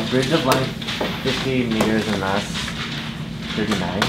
A bridge of length 50 meters and mass 39.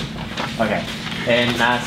Okay. And mass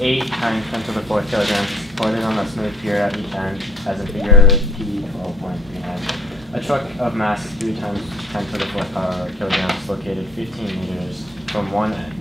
8 times 10 to the 4th kilograms supported on a smooth pier at each end as in figure P12.39. A truck of mass 3 times 10 to the 4th power kilograms located 15 meters from one end.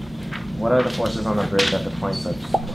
What are the forces on the bridge at the points of support?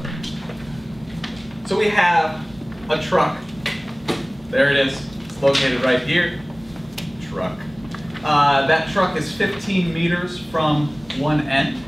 So we have a truck. There it is. It's located right here. Truck. Uh, that truck is 15 meters from one end.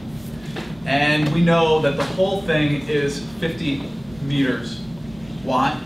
And we know that the whole thing is 50 meters wide.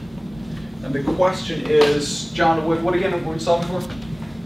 And the question is, John, what, what again are we solving for?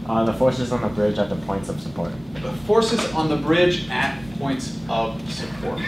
Uh, the forces on the bridge at the points of support. The forces on the bridge at points of support.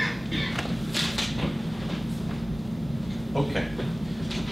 Okay.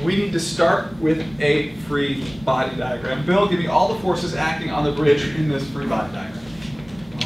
We need to start with a free body diagram. Bill, give me all the forces acting on the bridge in this free body diagram.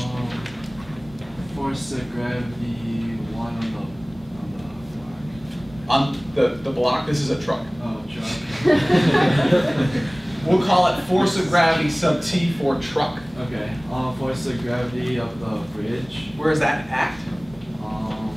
Um, force of gravity, one on the on the block. On the, the block, this is a truck. Oh, truck. We'll call it force of gravity sub T for truck. okay. Um, force of gravity of the bridge. Where is that act? Um,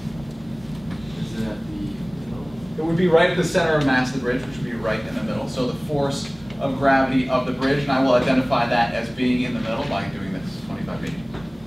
is it at the middle? It would be right at the center of mass of the bridge, which would be right in the middle. So the force of gravity of the bridge, and I will identify that as being in the middle by doing this 25 feet.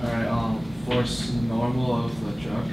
All right. Um, force normal of the truck.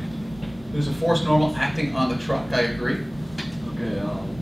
There's a force normal acting on the truck, I agree. Okay. Um,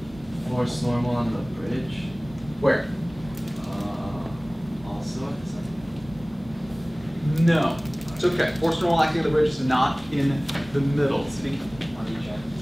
force normal on the bridge. Where? Uh, also at the center. No. It's okay. Force normal acting on the bridge is not in the middle.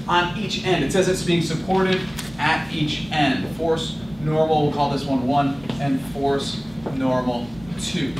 On each end. It says it's being supported at each end. Force normal, we'll call this one 1, and force normal 2.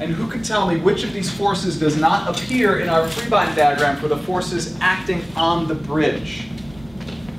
And who can tell me which of these forces does not appear in our free body diagram for the forces acting on the bridge?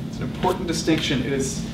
It's an important distinction. It is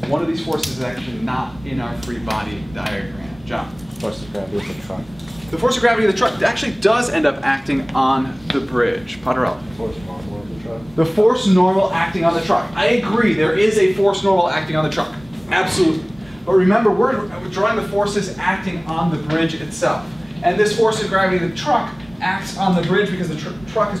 one of these forces is actually not in our free body diagram. John. Of gravity. The force of gravity of the truck actually does end up acting on the bridge. Potterella. Force normal of the truck. The force normal acting on the truck. I agree, there is a force normal acting on the truck. Absolutely. But remember, we're drawing the forces acting on the bridge itself. And this force of gravity of the truck acts on the bridge because the tr truck is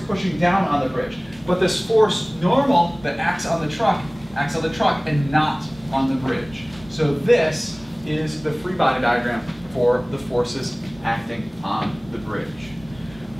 pushing down on the bridge. But this force normal that acts on the truck acts on the truck and not on the bridge. So this is the free body diagram for the forces acting on the bridge.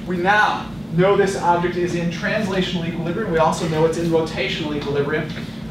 We now know this object is in translational equilibrium. We also know it's in rotational equilibrium.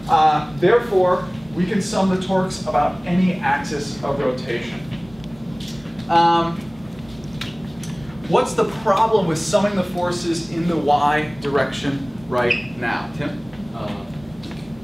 Uh, therefore, we can sum the torques about any axis of rotation. Um, what's the problem with summing the forces in the y direction right now? Tim? Uh,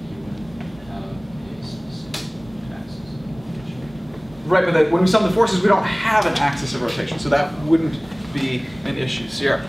you wouldn't have a specific axis of rotation. Right, but that when we sum the forces, we don't have an axis of rotation, so that wouldn't be an issue. Sierra?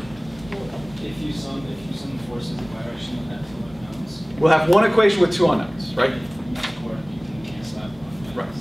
If you sum, if you sum the forces in the y direction, you'll have two unknowns. We'll have one equation with two unknowns, right? Or you can cancel out one. Right.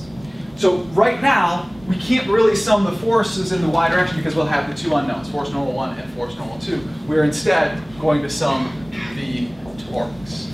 So right now, we can't really sum the forces in the y direction because we'll have the two unknowns, force normal 1 and force normal 2. We're instead going to sum the torques.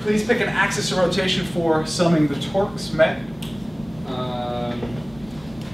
Please pick an axis of rotation for summing the torques, Meg. Um,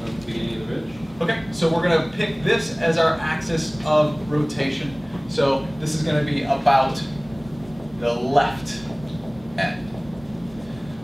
at the beginning of the bridge. Okay, so we're going to pick this as our axis of rotation. So this is going to be about the left end.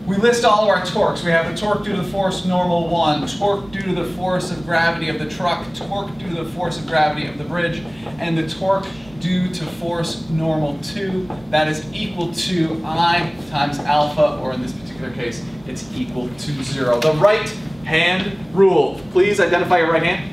We list all of our torques. We have the torque due to the force normal 1, torque due to the force of gravity of the truck, torque due to the force of gravity of the bridge, and the torque due to force normal 2. That is equal to I times alpha, or in this particular case, it's equal to 0. The right hand rule. Please identify your right hand.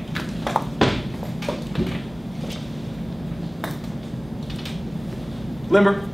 Limber.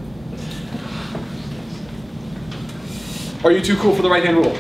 Are you too cool for the right hand rule?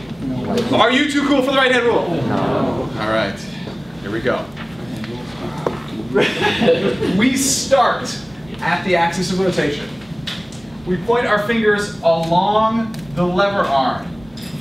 Are you too cool for the right hand rule? No. All right, here we go. we start at the axis of rotation. We point our fingers along the lever arm.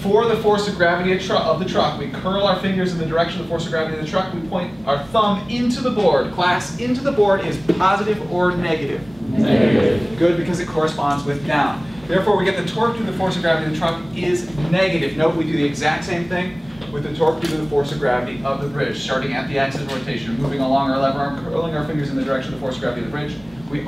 For the force of gravity of, the truck, we curl our fingers in the direction of the force of gravity of the truck. We point our thumb into the board. Class, into the board is positive or negative? Negative. Good, because it corresponds with down. Therefore, we get the torque due to the force of gravity of the truck is negative. Note we do the exact same thing with the torque due to the force of gravity of the bridge, starting at the axis of rotation, moving along our lever arm, curling our fingers in the direction of the force of gravity of the bridge, we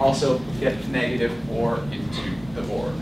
also get negative or into the board.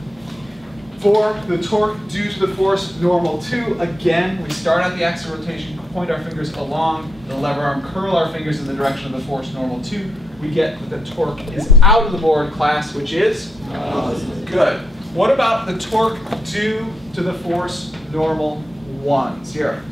For the torque due to the force normal 2, again, we start at the axis of rotation, point our fingers along the lever arm, curl our fingers in the direction of the force normal 2. We get that the torque is out of the board class, which is? Uh, good. What about the torque due to the force normal 1? Sierra.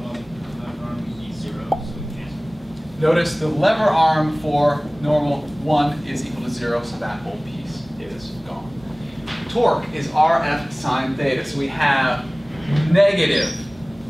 Well, that arm would be zero, so we can't. Notice the lever arm for normal 1 is equal to 0, so that whole piece is gone. Torque is RF sine theta, so we have negative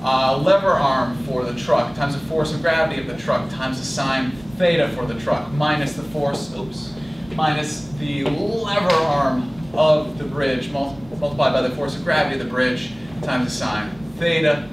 uh, lever arm for the truck times the force of gravity of the truck times the sine theta for the truck minus the force, oops, minus the lever arm of the bridge mul- multiplied by the force of gravity of the bridge times the sine theta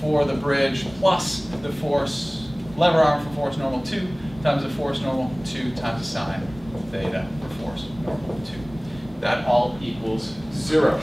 for the bridge plus the force, lever arm for force normal 2 times the force normal 2 times the sine theta for force normal 2. That all equals 0.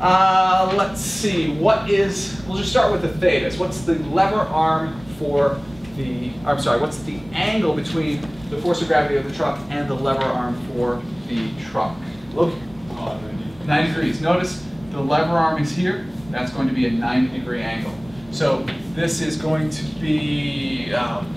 Uh, let's see, what is, we'll just start with the thetas. What's the lever arm for the, I'm sorry, what's the angle between the force of gravity of the truck and the lever arm for the truck? Look, Oh, 90. 90 degrees. Notice the lever arm is here. That's going to be a 90 degree angle. So this is going to be um,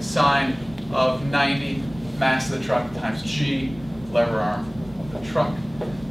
sine of 90 mass of the truck times g lever arm the truck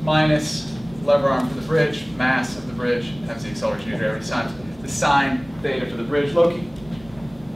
minus lever arm for the bridge, mass of the bridge times the acceleration due to gravity times the sine theta for the bridge. Loki,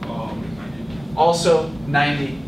Um, also 90.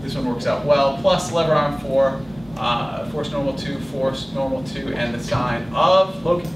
This one works out well. Plus lever arm for uh, force normal 2, force normal 2, and the sine of Loki.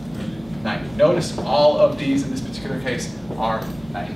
90. Notice all of these in this particular case are 90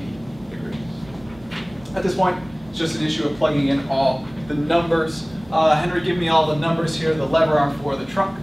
degrees. At this point, it's just an issue of plugging in all the numbers. Uh, Henry, give me all the numbers here. The lever arm for the truck,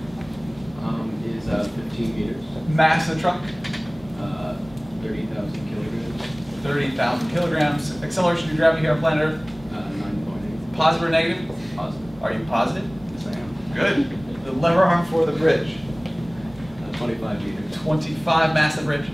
Um, is uh, 15 meters, mass of the truck, uh, 30,000 kilograms, 30,000 kilograms. Acceleration due to gravity here on planet Earth, uh, 9.8. positive or negative? Positive. Are you positive? Yes, I am. Good. The lever arm for the bridge, Uh, 25 meters, 25 mass the bridge,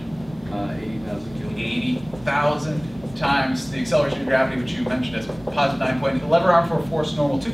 uh, 80,000 kilograms. 80,000 times the acceleration of gravity, which you mentioned as positive 9.8. The lever arm for force normal 2.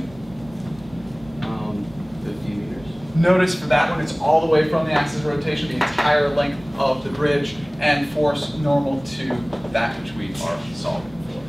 Um, 50 meters, Notice for that one, it's all the way from the axis of rotation, the entire length of the bridge, and force normal to that which we are solving for.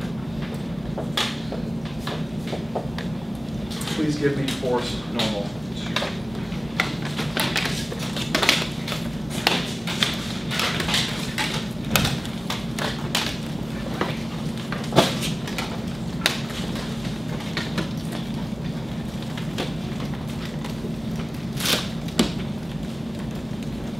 Please give me force normal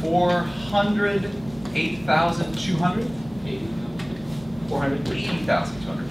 408,200? Eighty thousand. 480,200.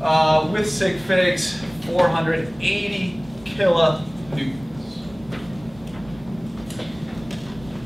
Uh, with sig figs, 480 kilonewtons.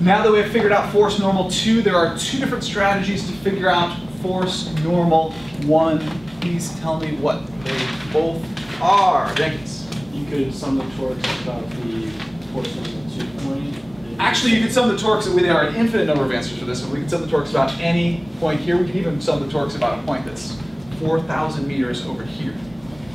Now that we have figured out force normal 2, there are two different strategies to figure out force normal 1. Please tell me what they both are. Jenkins. You could sum the torques about the force of the. Actually, you could sum the torques, there are an infinite number of answers for this one. We can sum the torques about any point here. We can even sum the torques about a point that's 4,000 meters over here.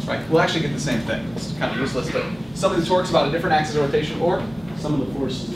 Right, we'll actually get the same thing. It's kind of useless, but sum of the torques about a different axis of rotation or Sum of the forces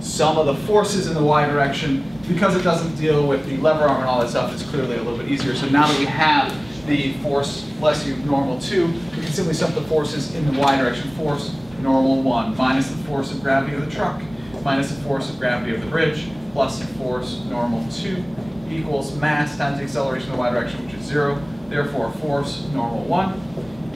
sum of the forces in the y direction. Because it doesn't deal with the lever arm and all that stuff, it's clearly a little bit easier. So now that we have the force less u normal 2, we can simply sum the forces in the y direction. Force normal 1 minus the force of gravity of the truck minus the force of gravity of the bridge plus the force normal 2 equals mass times the acceleration in the y direction, which is 0. Therefore, force normal 1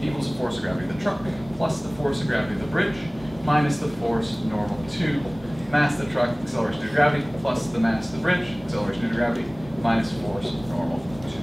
equals the force of gravity of the truck plus the force of gravity of the bridge minus the force normal 2 mass of the truck, acceleration due to gravity, plus the mass of the bridge, acceleration due to gravity, minus force normal 2.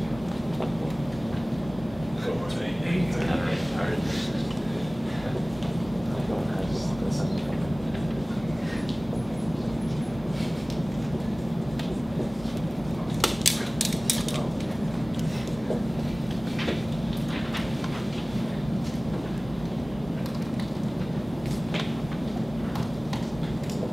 Yes.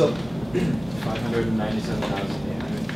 So Five hundred and ninety-seven thousand eight hundred.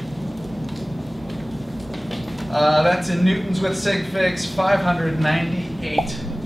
uh, that's in newtons with sig figs, 598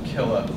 kilonewtons.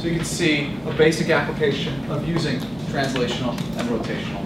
So you can see a basic application of using translational and rotational